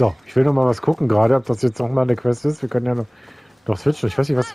So, ich will noch mal was gucken gerade, ob das jetzt noch mal eine Quest ist. Wir können ja noch, noch switchen. Ich weiß nicht, was...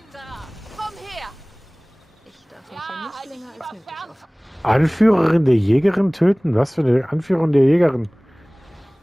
Anführerin der Jägerin töten? Was für eine Anführerin der Jägerin?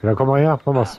Ja, komm mal her, mach mal's.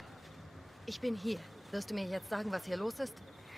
Ich bin hier. Wirst du mir jetzt sagen, was hier los ist?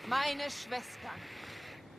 Meine Schwestern,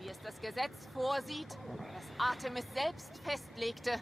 wie es das Gesetz vorsieht, das Artemis selbst festlegte,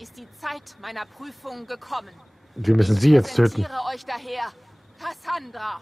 ist die Zeit meiner Prüfung gekommen. Wir müssen sie jetzt töten. Ich euch daher Cassandra.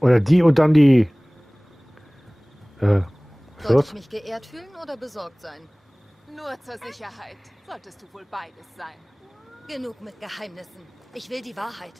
Oder die und dann die... Äh, was Soll los? ich mich geehrt fühlen oder besorgt sein? Nur zur Sicherheit solltest du wohl beides sein. Genug mit Geheimnissen. Ich will die Wahrheit.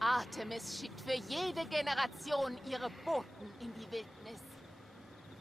Artemis schickt für jede Generation ihre Boten in die Wildnis.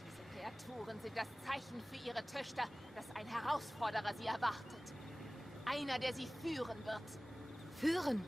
Diese Kreaturen sind das Zeichen für ihre Töchter, dass ein Herausforderer sie erwartet. Einer, der sie führen wird. Führen?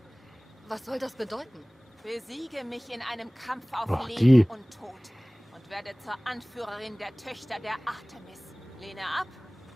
Was soll das bedeuten? Besiege mich in einem Kampf auf Ach, Leben die. und Tod und werde zur Anführerin der Töchter der Artemis. Lehne ab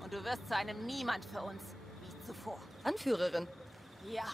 und du wirst zu einem Niemand für uns, wie zuvor. Anführerin. Ja,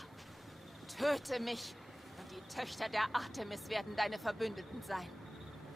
töte mich und die Töchter der Artemis werden deine Verbündeten sein.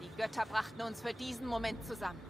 Die Götter brachten uns für diesen Moment zusammen.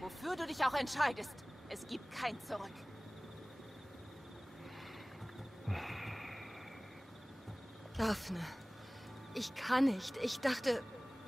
Wofür du dich auch entscheidest, es gibt kein Zurück. Daphne. Ich kann nicht. Ich dachte,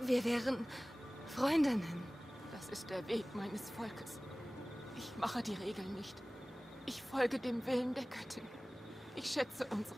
wir wären Freundinnen. Das ist der Weg meines Volkes. Ich mache die Regeln nicht. Ich folge dem Willen der Göttin. Ich schätze unsere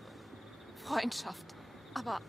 Freundschaft. Aber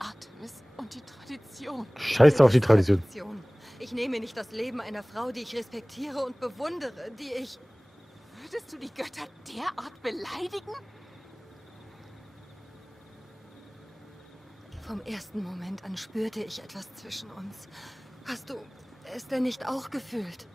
Artemis und die Tradition. Scheiß auf die Tradition. Tradition. Ich nehme nicht das Leben einer Frau, die ich respektiere und bewundere, die ich... Würdest du die Götter derart beleidigen? Vom ersten Moment an spürte ich etwas zwischen uns. Hast du es denn nicht auch gefühlt?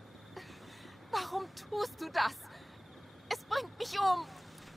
Warum tust du das? Es bringt mich um.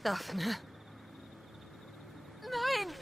Daphne, Nein!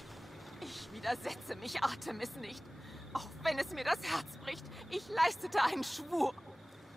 Ich widersetze mich Artemis nicht. Auch wenn es mir das Herz bricht. Ich leistete einen Schwur.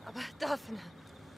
aber Daphne,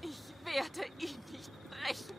Ich werde ihn nicht brechen.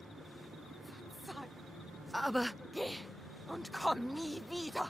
Verzeih. aber Geh und komm nie wieder.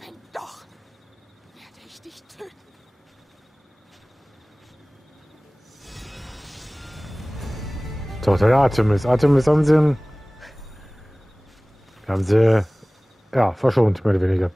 Wenn doch, werde ich dich töten. Tochter der Artemis. Artemis haben sie... Haben sie... Ja, verschont, mehr oder weniger.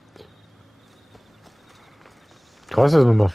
Krasse Nummer.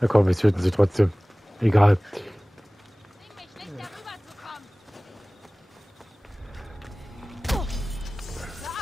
Na komm, wir töten sie trotzdem. Egal.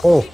Oh.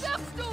Stirbst du!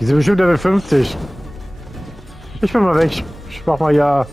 die sind bestimmt Level 50. Ich bin mal weg. Ich mach mal ja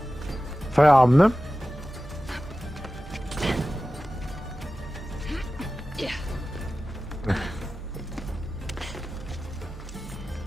Feierabend, ne?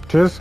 Tschüss.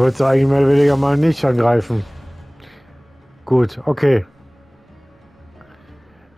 Wollte sie eigentlich mehr oder weniger mal nicht angreifen. Gut, okay.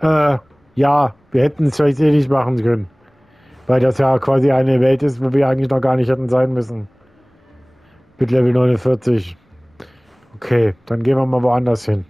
Äh, ja, wir hätten es vielleicht eh nicht machen können. Weil das ja quasi eine Welt ist, wo wir eigentlich noch gar nicht hätten sein müssen. Mit Level 49. Okay, dann gehen wir mal woanders hin.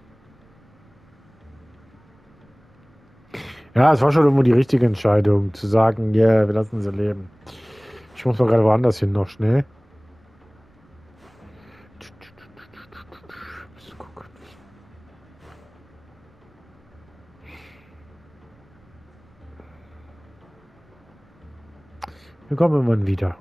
Ja, es war schon irgendwo die richtige Entscheidung, zu sagen, ja, yeah, wir lassen sie leben. Ich muss mal gerade woanders hin noch schnell. Wir kommen irgendwann wieder.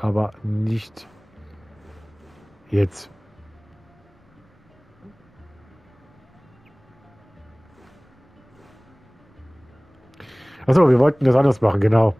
Aber nicht jetzt. Achso, wir wollten das anders machen, genau.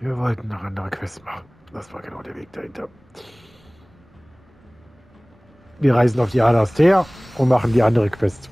Wir wollten noch andere Quests machen. Das war genau der Weg dahinter. Wir reisen auf die Alastea und machen die andere Quest.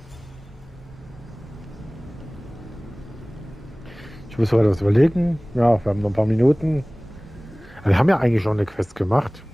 Ich muss heute was überlegen. Ja, wir haben noch ein paar Minuten. Wir haben ja eigentlich schon eine Quest gemacht.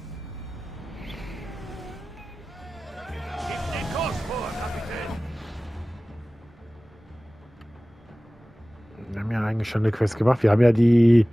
Wir haben ja eigentlich schon eine Quest gemacht. Wir haben ja die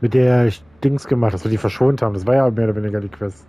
mit der Dings gemacht, dass wir die verschont haben. Das war ja mehr oder weniger die Quest.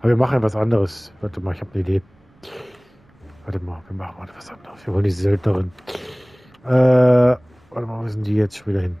Aber wir machen was anderes. Warte mal, ich habe eine Idee. Warte mal, wir machen heute was anderes. Wir wollen die Söldnerin. Äh, warte mal, wo sind die jetzt schon wieder hin?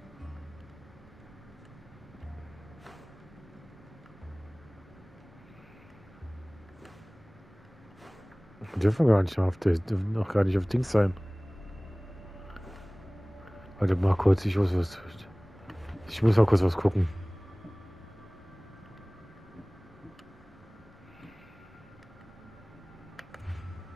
Wir dürfen gar nicht auf der, dürfen noch gar nicht auf Dings sein. Warte mal kurz, ich muss was. Ich muss mal kurz was gucken.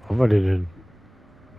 Wo haben wir den denn?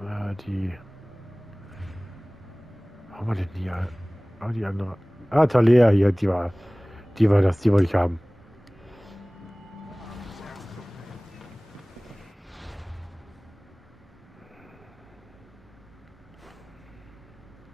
Äh, die. Haben wir denn die? Ah, die andere. Ah, Talea hier, die war. Die war das, die wollte ich haben.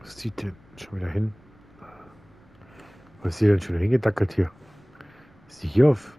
Was zieht denn schon wieder hin? Was ist sie denn schon hingedackelt hier? Ist die hier auf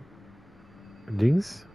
links?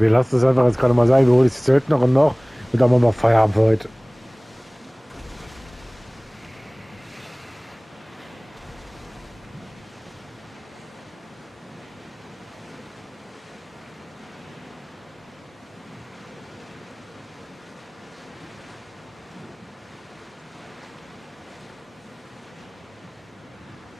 Wir lassen es einfach jetzt gerade mal sein. Wir holen jetzt die Söldnerin noch und dann machen wir Feierabend für heute.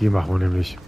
Die machen wir nämlich.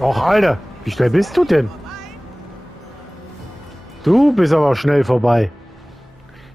Och, Alter, wie schnell bist du denn? Du bist aber schnell vorbei.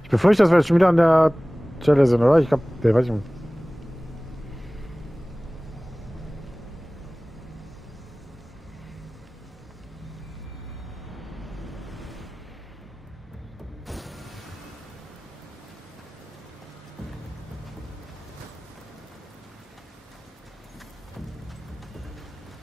Ich befürchte, dass wir jetzt schon wieder an der Stelle sind, oder? Ich glaube, der weiß ich nicht.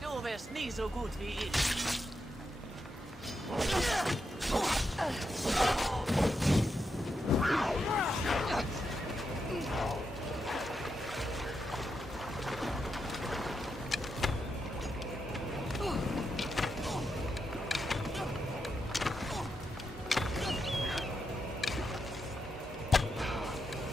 Du wirst nie so gut wie ich.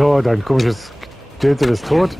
So, dein komisches Tilte ist tot.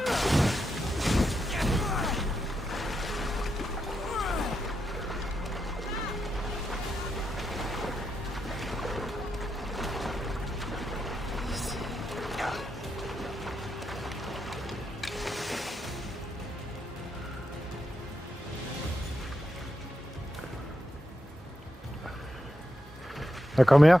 Na komm her.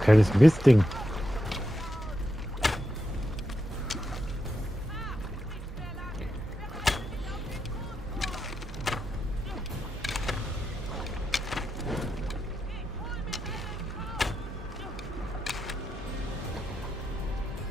Kleines Mistding.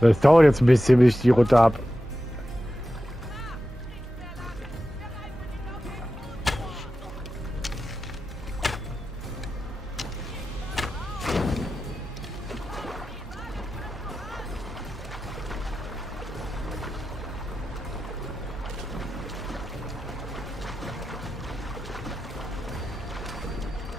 Das dauert jetzt ein bisschen, bis ich die runter hab.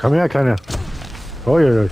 Komm her, Kleine. Oh, ja, ja.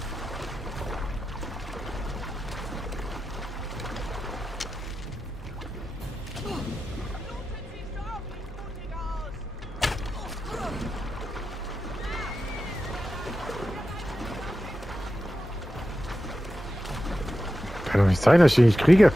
Kann doch nicht sein, dass ich ihn nicht kriege.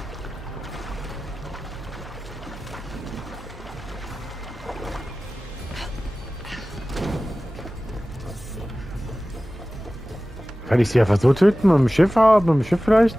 Kann ich sie einfach so töten? Mit dem Schiff, mit dem Schiff vielleicht?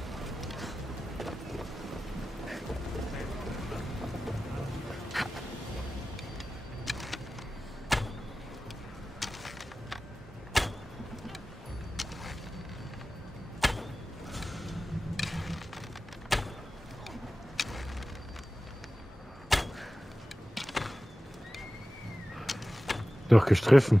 Doch gestriffen.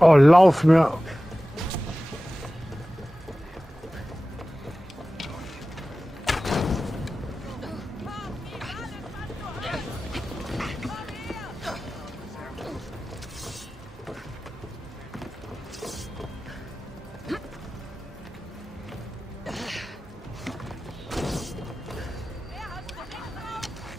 Oh, lauf mir.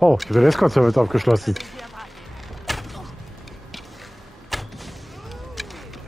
Oh, die Relais-Konserve wird abgeschlossen.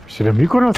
Steht der Mykonos?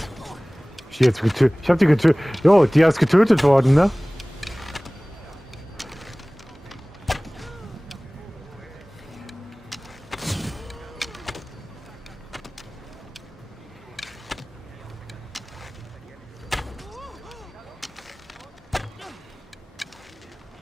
Ich jetzt getötet. Ich hab die getötet. Jo, die ist getötet worden, ne?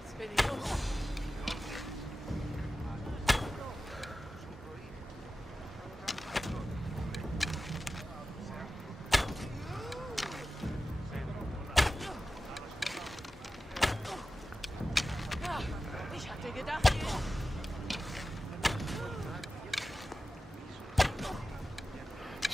Jetzt ich.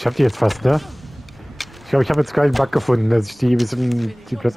Ich habe die jetzt fast, ne? Ich glaube, ich habe jetzt keinen Bug gefunden, dass ich die ein bisschen die Platz.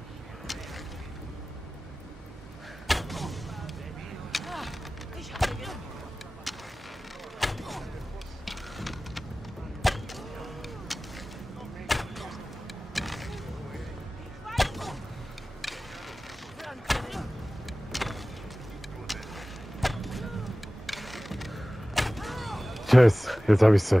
Tschüss, jetzt habe ich sie.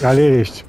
Erledigt.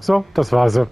So, das war's. Gut,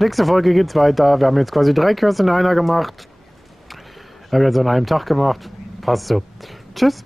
nächste Folge geht's weiter. Wir haben jetzt quasi drei Quests in einer gemacht. Haben wir jetzt an einem Tag gemacht. Passt so. Tschüss.